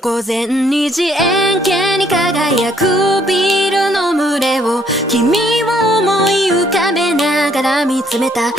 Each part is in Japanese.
午前2時円形に輝くビルの群れを君を思い浮かべながら見つめた冷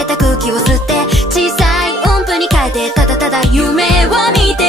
えた空気を吸って小さい音符に変えてただただ夢を見て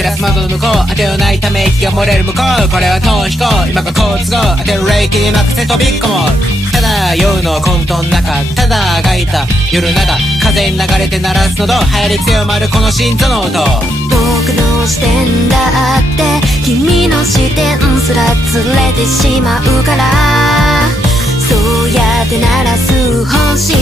照らす窓の向こう当てようないため息が漏れる向こうこれは逃避行今が好都合当てる霊気に任せ飛び込もうただ夜の混沌の中ただあがいた夜長風に流れて鳴らすのど流行り強まるこの心臓の音僕の視点だって君の視点すらずれてしまうから。そうやって鳴らす星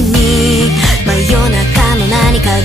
に真夜中の何か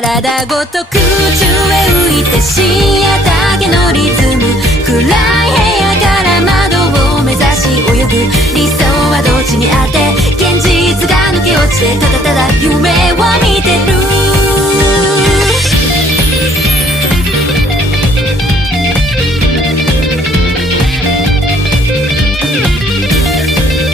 体ごと空中へ浮いて深夜だけのリズム。暗い部屋から窓を目指し泳ぐ。理想はどっちにあって現実が抜け落ちてただただ夢を見てる。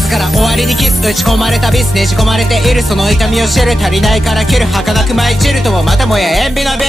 わずかなキスから終わりにキス打ち込まれたビスねじ込まれているその痛みを知る足りないから切る儚く舞い散るともまたもや塩ビのビ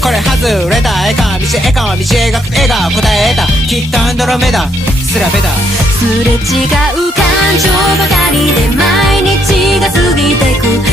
これ外れた絵か道絵か道描く絵が答え得たきっとアンドロメダすらべだすれ違う感情ばかりで毎日が過ぎてく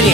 に。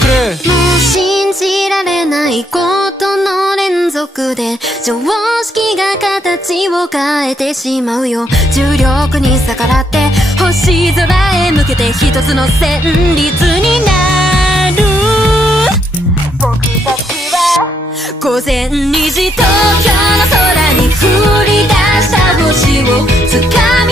来る。もう信じられないことの連続で常識が形を変えてしまうよ。重力に逆らって星空へ向けて一つの旋律になる。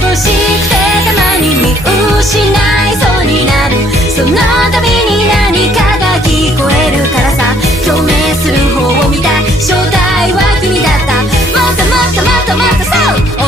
眩しくてたまに見失いそうになる。その度に何かが聞こえるからさ。共鳴する方を見た。正体は君だった。もっともっともっともっとそう。